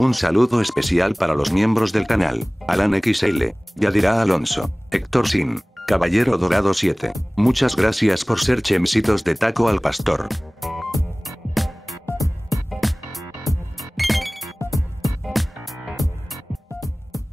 Un saludo especial para los miembros del canal. Alan XL. Yadira Alonso. Héctor Sin. Caballero Dorado 7. Muchas gracias por ser chemsitos de taco al pastor.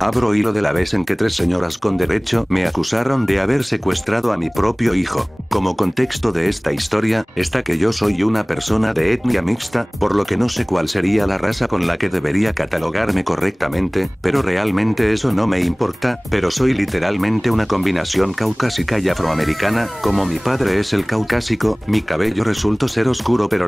Abro hilo de la vez en que tres señoras con derecho me acusaron de haber secuestrado a mi propio hijo. Como contexto de esta historia, está que yo soy una persona de etnia mixta, por lo que no sé cuál sería la raza con la que debería catalogarme correctamente, pero realmente eso no me importa, pero soy literalmente una combinación caucásica y afroamericana, como mi padre es el caucásico, mi cabello resultó ser oscuro pero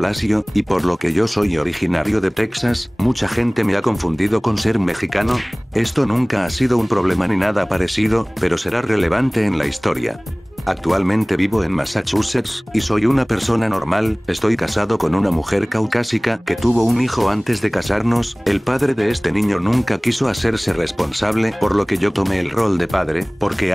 lacio, y por lo que yo soy originario de Texas, mucha gente me ha confundido con ser mexicano. Esto nunca Nunca ha sido un problema ni nada parecido, pero será relevante en la historia. Actualmente vivo en Massachusetts, y soy una persona normal, estoy casado con una mujer caucásica que tuvo un hijo antes de casarnos, el padre de este niño nunca quiso hacerse responsable por lo que yo tomé el rol de padre, porque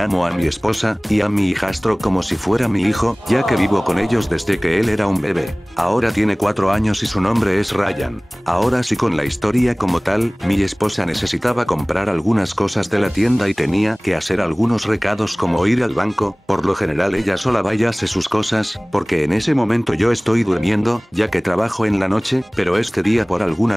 amo a mi esposa, y a mi hijastro como si fuera mi hijo, ya que vivo con ellos desde que él era un bebé. Ahora tiene cuatro años y su nombre es Ryan. Ahora sí con la historia como tal, mi esposa necesitaba comprar algunas cosas de la tienda y tenía que hacer algunos recados como ir al banco, por lo general ella sola vaya hace sus cosas, porque en ese momento yo estoy durmiendo, ya que trabajo en la noche, pero este día por alguna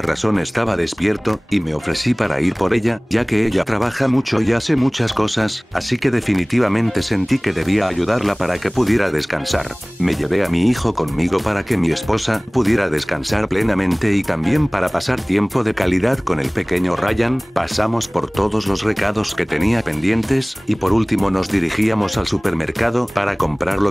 razón estaba despierto, y me ofrecí para ir por ella, ya que ella trabaja mucho y hace muchas cosas, así que definitivamente sentí que debía ayudarla para que pudiera descansar. Me llevé a mi hijo conmigo para que mi esposa pudiera descansar plenamente y también para pasar tiempo de calidad con el pequeño Ryan, pasamos por todos los recados que tenía pendientes, y por último nos dirigíamos al supermercado para comprar lo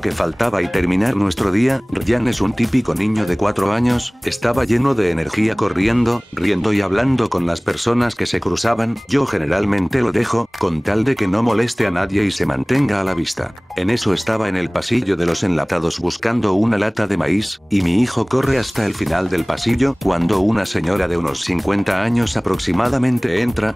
que faltaba y terminar nuestro día. Ryan es un típico niño de 4 años, estaba lleno de energía corriendo, riendo y hablando con las personas que se cruzaban, yo generalmente lo dejo, con tal de que no moleste a nadie y se mantenga a la vista. En eso estaba en el pasillo de los enlatados buscando una lata de maíz, y mi hijo corre hasta el final del pasillo, cuando una señora de unos 50 años aproximadamente entra,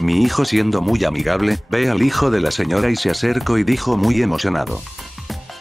mi hijo siendo muy amigable, ve al hijo de la señora y se acercó y dijo muy emocionado.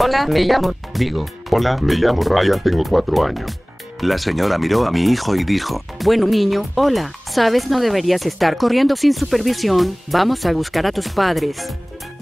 Hola, me llamo Digo. Hola, me llamo Ryan, tengo cuatro años. La señora miró a mi hijo y dijo, Bueno niño, hola, sabes no deberías estar corriendo sin supervisión, vamos a buscar a tus padres.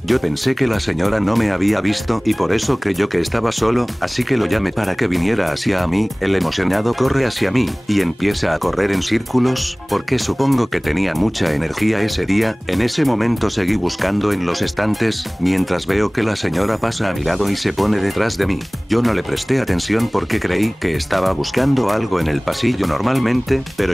Yo pensé que la señora no me había visto y por eso creyó que estaba solo, así que lo llamé para que viniera hacia mí, el emocionado corre hacia mí, y empieza a correr en círculos, porque supongo que tenía mucha energía ese día, en ese momento seguí buscando en los estantes, mientras veo que la señora pasa a mi lado y se pone detrás de mí. Yo no le presté atención porque creí que estaba buscando algo en el pasillo normalmente, pero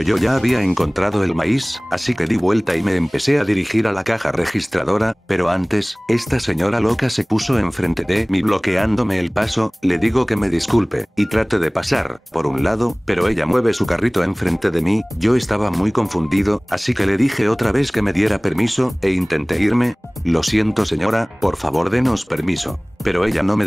yo ya había encontrado el maíz, así que di vuelta y me empecé a dirigir a la caja registradora, pero antes, esta señora loca se puso enfrente de mí bloqueándome el paso, le digo que me disculpe, y trate de pasar, por un lado, pero ella mueve su carrito enfrente de mí, yo estaba muy confundido, así que le dije otra vez que me diera permiso, e intenté irme. Lo siento señora, por favor denos permiso. Pero ella no me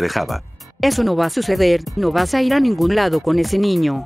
dejaba. Eso no va a suceder, no vas a ir a ningún lado con ese niño.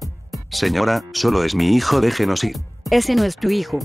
Señora, solo es mi hijo, déjenos ir. Ese no es tu hijo.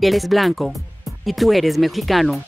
Él es blanco. Y tú eres mexicano.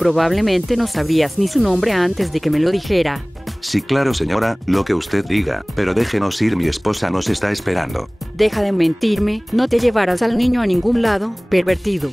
Probablemente no sabrías ni su nombre antes de que me lo dijera. Sí, claro señora, lo que usted diga, pero déjenos ir, mi esposa nos está esperando. Deja de mentirme, no te llevarás al niño a ningún lado, pervertido.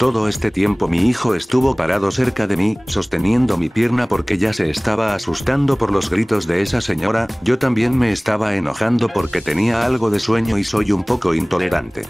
Todo este tiempo mi hijo estuvo parado cerca de mí, sosteniendo mi pierna porque ya se estaba asustando por los gritos de esa señora, yo también me estaba enojando porque tenía algo de sueño y soy un poco intolerante.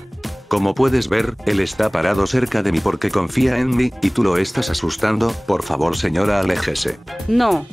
Como puedes ver, él está parado cerca de mí porque confía en mí, y tú lo estás asustando, por favor señora aléjese. No.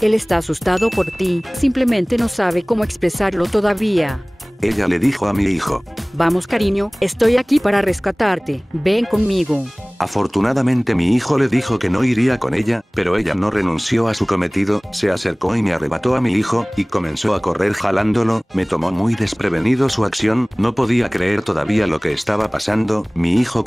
Él está asustado por ti, simplemente no sabe cómo expresarlo todavía. Ella le dijo a mi hijo. Vamos cariño, estoy aquí para rescatarte, ven conmigo. Afortunadamente mi hijo le dijo que no iría con ella, pero ella no renunció a su cometido, se acercó y me arrebató a mi hijo, y comenzó a correr jalándolo, me tomó muy desprevenido su acción, no podía creer todavía lo que estaba pasando, mi hijo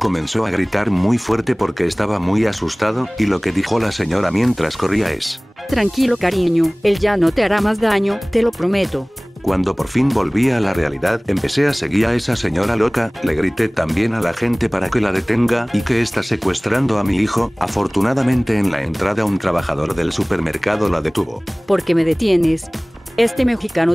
comenzó a gritar muy fuerte porque estaba muy asustado, y lo que dijo la señora mientras corría es, Tranquilo cariño, él ya no te hará más daño, te lo prometo. Cuando por fin volví a la realidad, empecé a seguir a esa señora loca, le grité también a la gente para que la detenga y que está secuestrando a mi hijo, afortunadamente en la entrada un trabajador del supermercado la detuvo. ¿Por qué me detienes? Este mexicano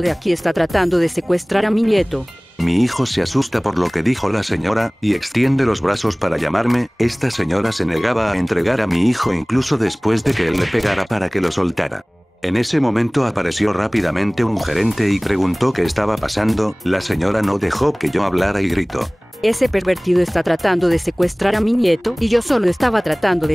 de aquí está tratando de secuestrar a mi nieto. Mi hijo se asusta por lo que dijo la señora, y extiende los brazos para llamarme, esta señora se negaba a entregar a mi hijo incluso después de que él le pegara para que lo soltara. En ese momento apareció rápidamente un gerente y preguntó qué estaba pasando, la señora no dejó que yo hablara y gritó. Ese pervertido está tratando de secuestrar a mi nieto y yo solo estaba tratando de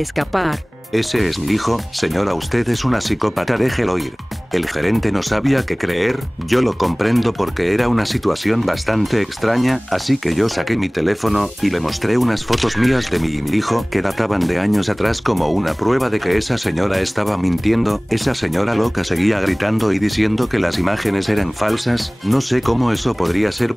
escapar. Ese es mi hijo, señora usted es una psicópata déjelo ir. El gerente no sabía qué creer, yo lo comprendo porque era una situación bastante extraña, así que yo saqué mi teléfono, y le mostré unas fotos mías de mi hijo que databan de años atrás como una prueba de que esa señora estaba mintiendo, esa señora loca seguía gritando y diciendo que las imágenes eran falsas, no sé cómo eso podría ser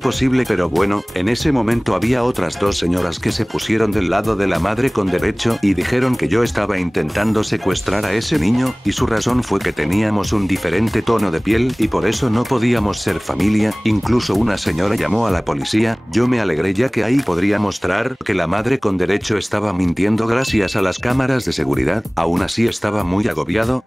posible pero bueno, en ese momento había otras dos señoras que se pusieron del lado de la madre con derecho y dijeron que yo estaba intentando secuestrar a ese niño, y su razón fue que teníamos un diferente tono de piel y por eso no podíamos ser familia, incluso una señora llamó a la policía, yo me alegré ya que ahí podría mostrar que la madre con derecho estaba mintiendo gracias a las cámaras de seguridad, aún así estaba muy agobiado,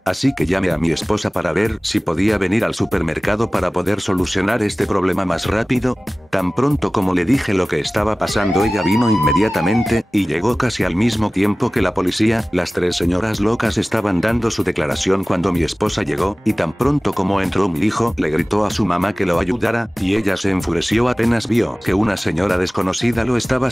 así que llamé a mi esposa para ver si podía venir al supermercado para poder solucionar este problema más rápido. Tan pronto como le dije lo que estaba pasando ella vino inmediatamente, y llegó casi al mismo tiempo que la policía, las tres señoras locas estaban dando su declaración cuando mi esposa llegó, y tan pronto como entró mi hijo le gritó a su mamá que lo ayudara, y ella se enfureció apenas vio que una señora desconocida lo estaba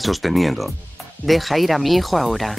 sosteniendo. Deja ir a mi hijo ahora.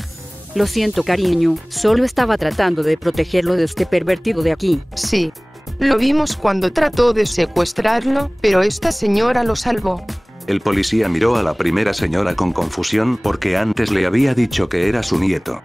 Lo siento cariño, solo estaba tratando de protegerlo de este pervertido de aquí. Sí. Lo vimos cuando trató de secuestrarlo, pero esta señora lo salvó. El policía miró a la primera señora con confusión porque antes le había dicho que era su nieto.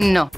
No.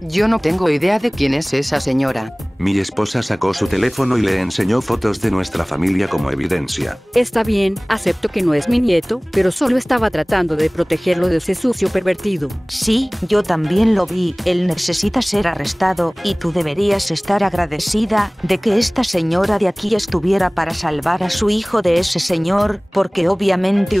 Yo no tengo idea de quién es esa señora. Mi esposa sacó su teléfono y le enseñó fotos de nuestra familia como evidencia. Está bien, acepto que no es mi nieto, pero solo estaba tratando de protegerlo de ese sucio pervertido. Sí, yo también lo vi, él necesita ser arrestado, y tú deberías estar agradecida de que esta señora de aquí estuviera para salvar a su hijo de ese señor, porque obviamente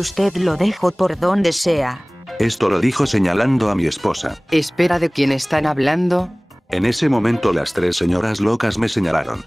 usted lo dejó por donde sea. Esto lo dijo señalando a mi esposa. Espera de quién están hablando. En ese momento las tres señoras locas me señalaron.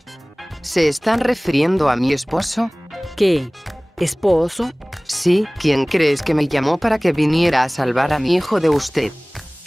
¿Se están refiriendo a mi esposo? ¿Qué? ¿Esposo? Sí, ¿quién crees que me llamó para que viniera a salvar a mi hijo de usted?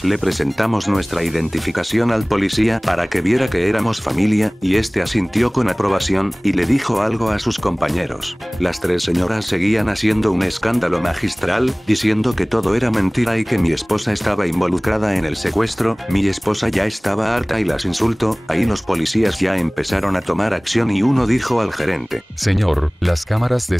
Le presentamos nuestra identificación al policía para que viera que éramos familia, y este asintió con aprobación, y le dijo algo a sus compañeros. Las tres señoras seguían haciendo un escándalo magistral, diciendo que todo era mentira y que mi esposa estaba involucrada en el secuestro, mi esposa ya estaba harta y las insultó, ahí los policías ya empezaron a tomar acción y uno dijo al gerente. Señor, las cámaras de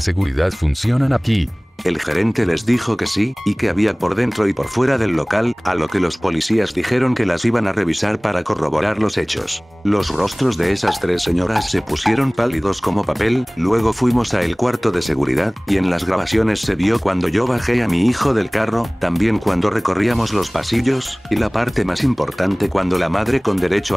seguridad funcionan aquí. El gerente les dijo que sí, y que había por dentro y por fuera del local, a lo que los policías dijeron que las iban a revisar para corroborar los hechos. Los rostros de esas tres señoras se pusieron pálidos como papel, luego fuimos a el cuarto de seguridad, y en las grabaciones se vio cuando yo bajé a mi hijo del carro, también cuando recorríamos los pasillos, y la parte más importante cuando la madre con derecho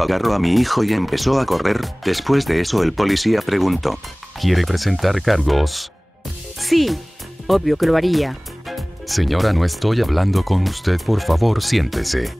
agarró a mi hijo y empezó a correr, después de eso el policía preguntó. ¿Quiere presentar cargos? Sí. Obvio que lo haría. Señora, no estoy hablando con usted, por favor, siéntese.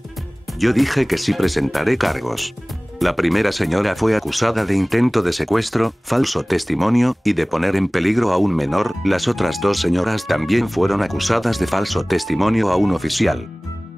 Yo dije que sí presentaré cargos. La primera señora fue acusada de intento de secuestro, falso testimonio, y de poner en peligro a un menor, las otras dos señoras también fueron acusadas de falso testimonio a un oficial.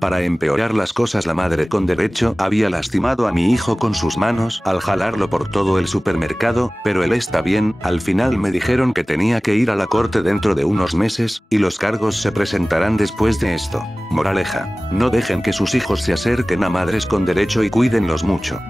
Para empeorar las cosas la madre con derecho había lastimado a mi hijo con sus manos al jalarlo por todo el supermercado, pero él está bien, al final me dijeron que tenía que ir a la corte dentro de unos meses, y los cargos se presentarán después de esto. Moraleja, no dejen que sus hijos se acerquen a madres con derecho y cuídenlos mucho.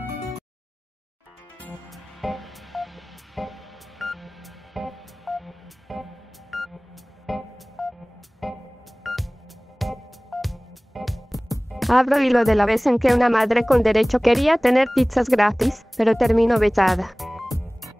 Abro hilo de la vez en que una madre con derecho quería tener pizzas gratis, pero terminó vetada.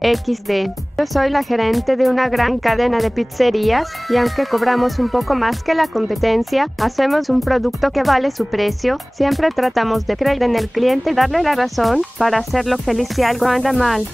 XD. Yo soy la gerente de una gran cadena de pizzerías y aunque cobramos un poco más que la competencia, hacemos un producto que vale su precio. Siempre tratamos de creer en el cliente y darle la razón para hacerlo feliz si algo anda mal.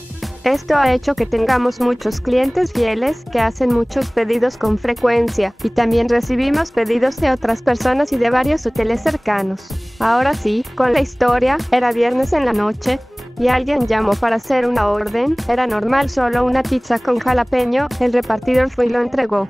Esto ha hecho que tengamos muchos clientes fieles que hacen muchos pedidos con frecuencia y también recibimos pedidos de otras personas y de varios hoteles cercanos. Ahora sí, con la historia, era viernes en la noche. y alguien llamó para hacer una orden, era normal solo una pizza con jalapeño, el repartidor fue y lo entregó.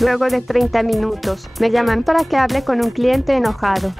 Luego de 30 minutos, me llaman para que hable con un cliente enojado.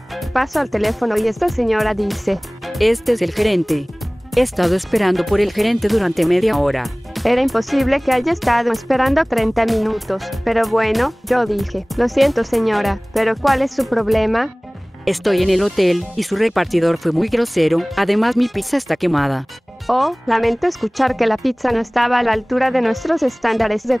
Paso al teléfono y esta señora dice, Este es el gerente. He estado esperando por el gerente durante media hora. era imposible que haya estado esperando 30 minutos, pero bueno, yo dije, lo siento señora, pero ¿cuál es su problema? Estoy en el hotel y su repartidor fue muy grosero. Además mi pizza está quemada. Oh, lamento escuchar que la pizza no estaba a la altura de nuestros estándares de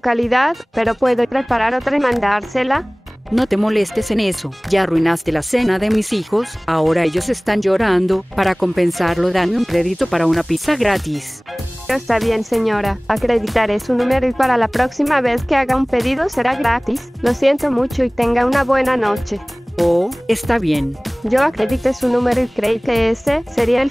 calidad, pero puedo preparar otra y mandársela. No te molestes en eso. Ya arruinaste la cena de mis hijos. Ahora ellos están llorando. Para compensarlo dame un crédito para una pizza gratis. Está bien señora, acreditaré su número y para la próxima vez que haga un pedido será gratis. Lo siento mucho y tenga una buena noche. Oh, está bien. Yo acredité su número y creí que ese sería el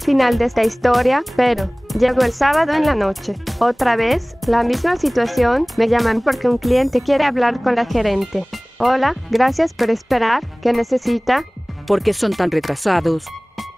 final de esta historia, pero llegó el sábado en la noche. Otra vez, la misma situación, me llaman porque un cliente quiere hablar con la gerente. Hola, gracias por esperar, ¿qué necesita? ¿Por qué son tan retrasados?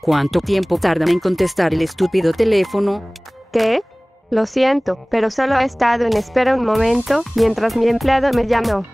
¿Cuánto tiempo tardan en contestar el estúpido teléfono? ¿Qué? Lo siento, pero solo he estado en espera un momento mientras mi empleado me llamó.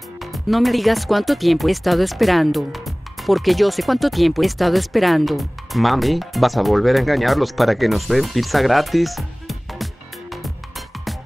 No me digas cuánto tiempo he estado esperando. Porque yo sé cuánto tiempo he estado esperando. Mami, ¿vas a volver a engañarlos para que nos den pizza gratis?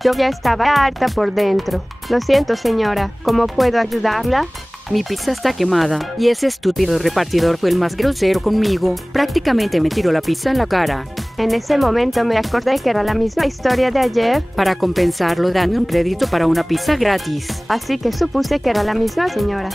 Yo ya estaba harta por dentro. Lo siento señora, ¿cómo puedo ayudarla? Mi pizza está quemada y ese estúpido repartidor fue el más grosero conmigo. Prácticamente me tiró la pizza en la cara. En ese momento me acordé que era la misma historia de ayer, Para compensarlo, dame un crédito para una pizza gratis. así que supuse que era la misma señora.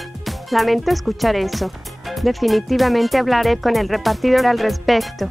Lamento escuchar eso. Definitivamente hablaré con el repartidor al respecto.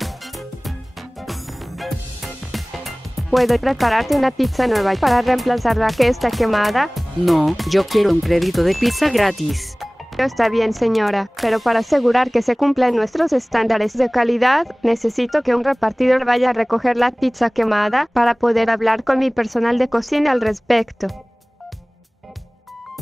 ¿Puedo prepararte una pizza nueva para reemplazar la que está quemada? No, yo quiero un crédito de pizza gratis. Está bien, señora, pero para asegurar que se cumplan nuestros estándares de calidad, necesito que un repartidor vaya a recoger la pizza quemada para poder hablar con mi personal de cocina al respecto.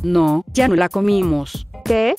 No, ya no la comimos. ¿Qué?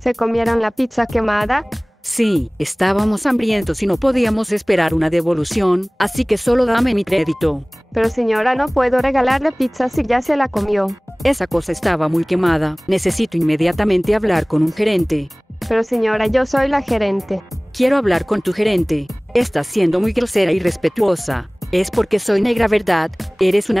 ¿Se comieron la pizza quemada? Sí, estábamos hambrientos y no podíamos esperar una devolución, así que solo dame mi crédito. Pero señora, no puedo regalarle pizza si ya se la comió. Esa cosa estaba muy quemada. Necesito inmediatamente hablar con un gerente. Pero señora, yo soy la gerente. Quiero hablar con tu gerente. Estás siendo muy grosera y respetuosa. Es porque soy negra, ¿verdad? Eres una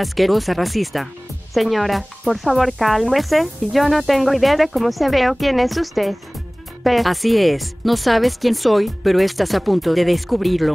asquerosa racista. Señora, por favor cálmese, y yo no tengo idea de cómo se ve o quién es usted. Así es, no sabes quién soy, pero estás a punto de descubrirlo.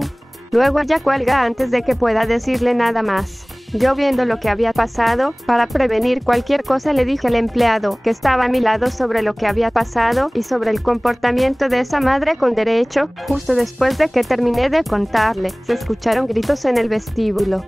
luego ella cuelga antes de que pueda decirle nada más. Yo viendo lo que había pasado, para prevenir cualquier cosa le dije al empleado que estaba a mi lado sobre lo que había pasado y sobre el comportamiento de esa madre con derecho, justo después de que terminé de contarle, se escucharon gritos en el vestíbulo.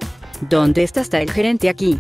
¿Dónde está, está el gerente aquí?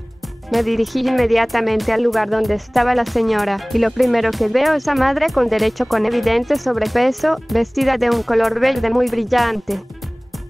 Me dirigí inmediatamente al lugar donde estaba la señora, y lo primero que veo es a madre con derecho con evidente sobrepeso, vestida de un color verde muy brillante.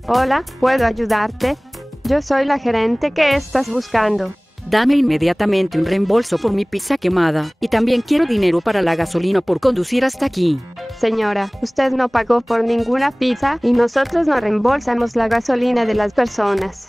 Hola, ¿puedo ayudarte? Yo soy la gerente que estás buscando. Dame inmediatamente un reembolso por mi pizza quemada, y también quiero dinero para la gasolina por conducir hasta aquí. Señora, usted no pagó por ninguna pizza y nosotros no reembolsamos la gasolina de las personas.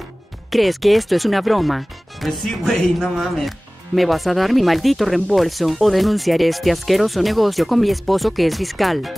¿Crees que esto es una broma? Pues sí, güey, no mames. Me vas a dar mi maldito reembolso o denunciaré este asqueroso negocio con mi esposo que es fiscal.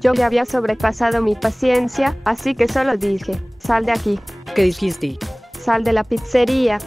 Yo ya había sobrepasado mi paciencia, así que solo dije, sal de aquí, ¿Qué dijiste? sal de la pizzería.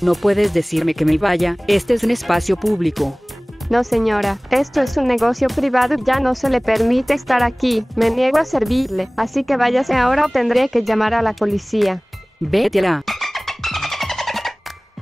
No puedes decirme que me vaya, este es un espacio público. No señora, esto es un negocio privado y ya no se le permite estar aquí, me niego a servirle, así que váyase ahora o tendré que llamar a la policía. Vete a la...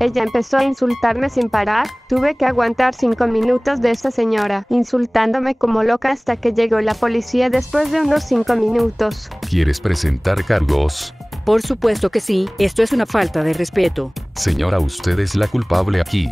Ella empezó a insultarme sin parar, tuve que aguantar cinco minutos de esa señora, insultándome como loca hasta que llegó la policía después de unos cinco minutos. ¿Quieres presentar cargos? Por supuesto que sí, esto es una falta de respeto. Señora, usted es la culpable aquí.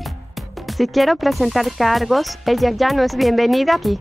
Si quiero presentar cargos, ella ya no es bienvenida aquí.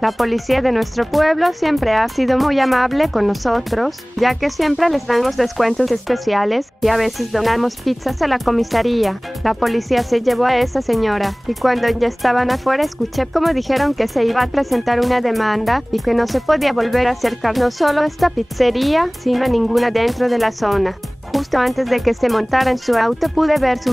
La policía de nuestro pueblo siempre ha sido muy amable con nosotros, ya que siempre les damos descuentos especiales y a veces donamos pizzas a la comisaría. La policía se llevó a esa señora y cuando ya estaban afuera escuché como dijeron que se iba a presentar una demanda y que no se podía volver a acercar no solo a esta pizzería, sino a ninguna dentro de la zona. justo antes de que se montara en su auto pude ver su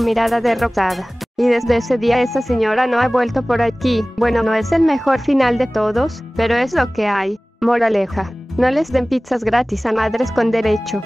mirada derrotada. Y desde ese día esa señora no ha vuelto por aquí. Bueno, no es el mejor final de todos, pero es lo que hay. Moraleja. No les den pizzas gratis a madres con derecho.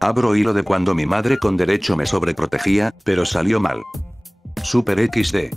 Abro hilo de cuando mi madre con derecho me sobreprotegía, pero salió mal. Super XD.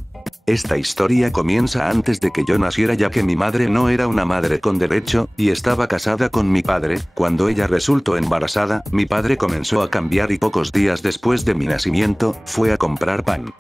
Esta historia comienza antes de que yo naciera ya que mi madre no era una madre con derecho, y estaba casada con mi padre, cuando ella resultó embarazada, mi padre comenzó a cambiar y pocos días después de mi nacimiento, fue a comprar pan.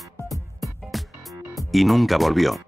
Y nunca volvió.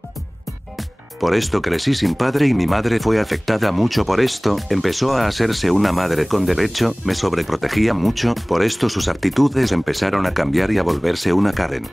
Por esto crecí sin padre y mi madre fue afectada mucho por esto, empezó a hacerse una madre con derecho, me sobreprotegía mucho, por esto sus actitudes empezaron a cambiar y a volverse una Karen.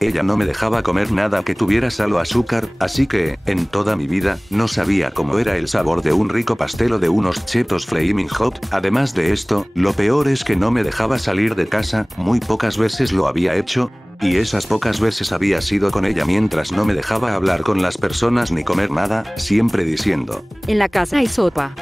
Ella no me dejaba comer nada que tuviera sal o azúcar, así que, en toda mi vida, no sabía cómo era el sabor de un rico pastel o de unos chetos flaming hot, además de esto, lo peor es que no me dejaba salir de casa, muy pocas veces lo había hecho, y esas pocas veces había sido con ella mientras no me dejaba hablar con las personas ni comer nada, siempre diciendo. En la casa hay sopa.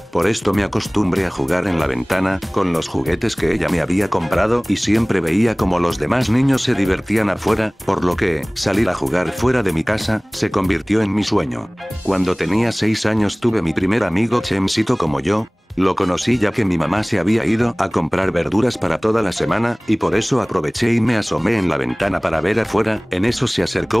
Por esto me acostumbré a jugar en la ventana, con los juguetes que ella me había comprado y siempre veía como los demás niños se divertían afuera, por lo que, salir a jugar fuera de mi casa, se convirtió en mi sueño. Cuando tenía 6 años tuve mi primer amigo Chemsito como yo, lo conocí ya que mi mamá se había ido a comprar verduras para toda la semana, y por eso aproveché y me asomé en la ventana para ver afuera, en eso se acercó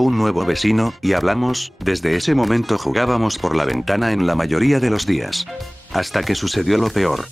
un nuevo vecino, y hablamos, desde ese momento jugábamos por la ventana en la mayoría de los días. Hasta que sucedió lo peor.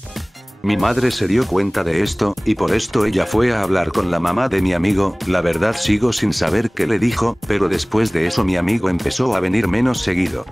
Mi madre se dio cuenta de esto, y por esto ella fue a hablar con la mamá de mi amigo, la verdad sigo sin saber qué le dijo, pero después de eso mi amigo empezó a venir menos seguido.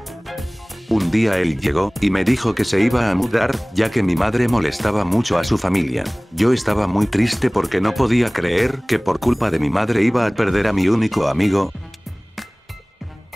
Un día él llegó, y me dijo que se iba a mudar, ya que mi madre molestaba mucho a su familia. Yo estaba muy triste porque no podía creer que por culpa de mi madre iba a perder a mi único amigo.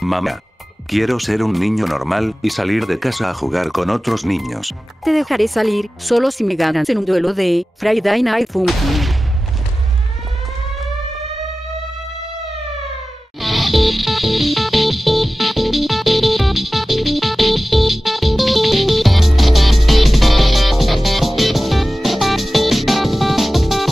Mamá. Quiero ser un niño normal, y salir de casa a jugar con otros niños. Te dejaré salir, solo si me ganas en un duelo de Friday Night Funkin'.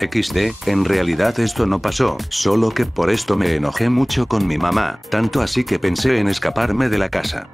XD, en realidad esto no pasó, solo que por esto me enojé mucho con mi mamá, tanto así que pensé en escaparme de la casa.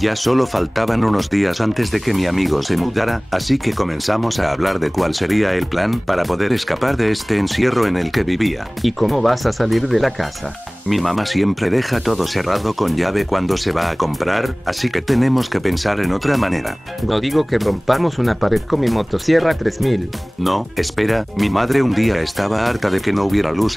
Ya solo faltaban unos días antes de que mi amigo se mudara, así que comenzamos a hablar de cuál sería el plan para poder escapar de este encierro en el que vivía. ¿Y cómo vas a salir de la casa? Mi mamá siempre deja todo cerrado con llave cuando se va a comprar, así que tenemos que pensar en otra manera. No digo que rompamos una pared con mi motosierra 3000. No, espera, mi madre un día estaba harta de que no hubiera luz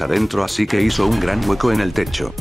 adentro así que hizo un gran hueco en el techo.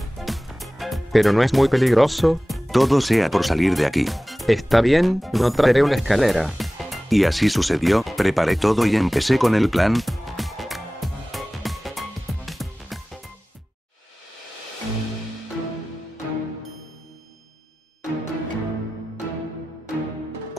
Pero no es muy peligroso. Todo sea por salir de aquí. Está bien, no traeré una escalera. Y así sucedió, preparé todo y empecé con el plan,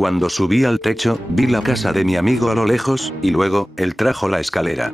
Cuando subí al techo, vi la casa de mi amigo a lo lejos, y luego, él trajo la escalera.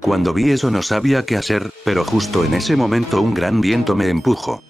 Cuando vi eso no sabía qué hacer, pero justo en ese momento un gran viento me empujó.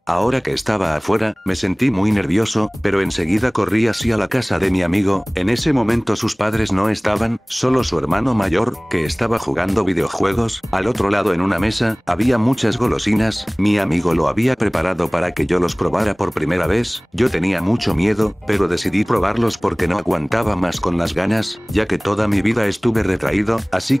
Ahora que estaba afuera, me sentí muy nervioso, pero enseguida corrí hacia la casa de mi amigo, en ese momento sus padres no estaban, solo su hermano mayor, que estaba jugando videojuegos, al otro lado en una mesa, había muchas golosinas, mi amigo lo había preparado para que yo los probara por primera vez, yo tenía mucho miedo, pero decidí probarlos porque no aguantaba más con las ganas, ya que toda mi vida estuve retraído, así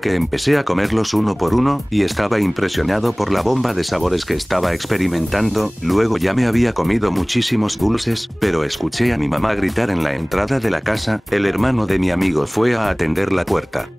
que empecé a comerlos uno por uno, y estaba impresionado por la bomba de sabores que estaba experimentando, Luego ya me había comido muchísimos dulces, pero escuché a mi mamá gritar en la entrada de la casa, el hermano de mi amigo fue a atender la puerta.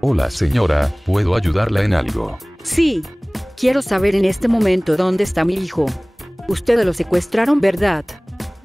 Hola señora, ¿puedo ayudarla en algo? Sí. Quiero saber en este momento dónde está mi hijo. Ustedes lo secuestraron, ¿verdad?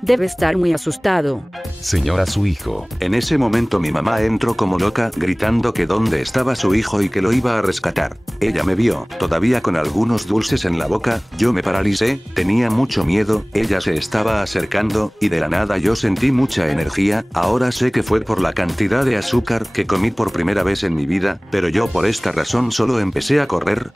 Debe estar muy asustado. Señora, su hijo. En ese momento mi mamá entró como loca, gritando que dónde estaba su hijo y que lo iba a rescatar. Ella me vio, todavía con algunos dulces en la boca, yo me paralicé, tenía mucho miedo, ella se estaba acercando, y de la nada yo sentí mucha energía, ahora sé que fue por la cantidad de azúcar que comí por primera vez en mi vida, pero yo por esta razón solo empecé a correr,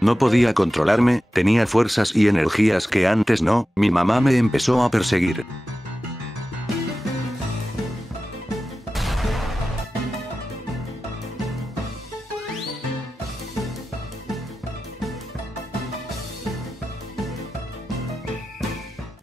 no podía controlarme, tenía fuerzas y energías que antes no, mi mamá me empezó a perseguir.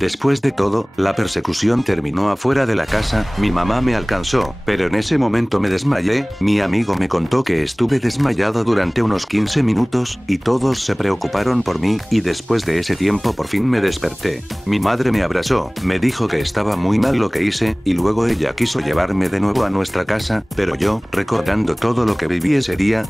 Después de todo, la persecución terminó afuera de la casa, mi mamá me alcanzó, pero en ese momento me desmayé, mi amigo me contó que estuve desmayado durante unos 15 minutos, y todos se preocuparon por mí, y después de ese tiempo por fin me desperté. Mi madre me abrazó, me dijo que estaba muy mal lo que hice, y luego ella quiso llevarme de nuevo a nuestra casa, pero yo, recordando todo lo que viví ese día,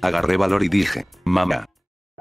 agarré valor y dije, mamá,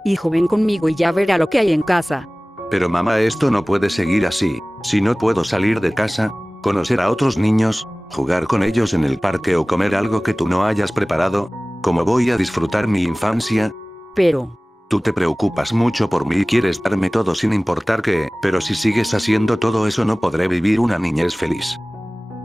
Hijo, ven conmigo y ya verá lo que hay en casa. Pero mamá esto no puede seguir así. Si no puedo salir de casa, conocer a otros niños, jugar con ellos en el parque o comer algo que tú no hayas preparado, ¿cómo voy a disfrutar mi infancia? Pero, Tú te preocupas mucho por mí y quieres darme todo sin importar qué, pero si sigues haciendo todo eso no podré vivir una niñez feliz.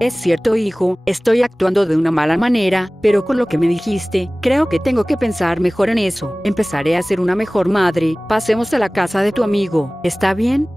Es cierto hijo, estoy actuando de una mala manera, pero con lo que me dijiste, creo que tengo que pensar mejor en eso. Empezaré a ser una mejor madre. Pasemos a la casa de tu amigo. ¿Está bien?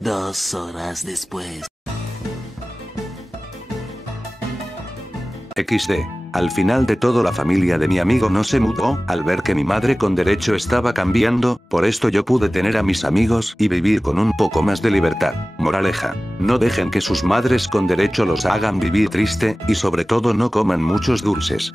Dos horas después. XD. Al final de todo la familia de mi amigo no se mudó, al ver que mi madre con derecho estaba cambiando, por esto yo pude tener a mis amigos y vivir con un poco más de libertad. Moraleja. No dejen que sus madres con derecho los hagan vivir triste, y sobre todo no coman muchos dulces.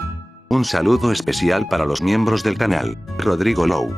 Un saludo especial para los miembros del canal. Rodrigo Low.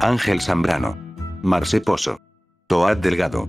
Ángel Zambrano. Marce Pozo. Toad Delgado.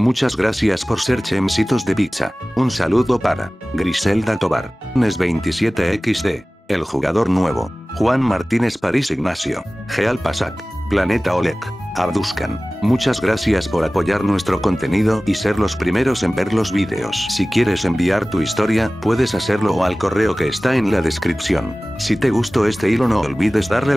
Muchas gracias por ser chemsitos de pizza. Un saludo para Griselda Tobar. Nes27XD. El jugador nuevo. Juan Martínez París Ignacio. Geal Pasak. Planeta Oleg. Abduscan. Muchas gracias por apoyar nuestro contenido y ser los primeros en ver los vídeos. Si quieres enviar tu historia, puedes hacerlo al correo que está en la descripción. Si te gustó este hilo no olvides darle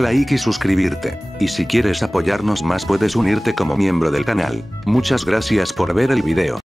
like y suscribirte. Y si quieres apoyarnos más puedes unirte como miembro del canal. Muchas gracias por ver el video.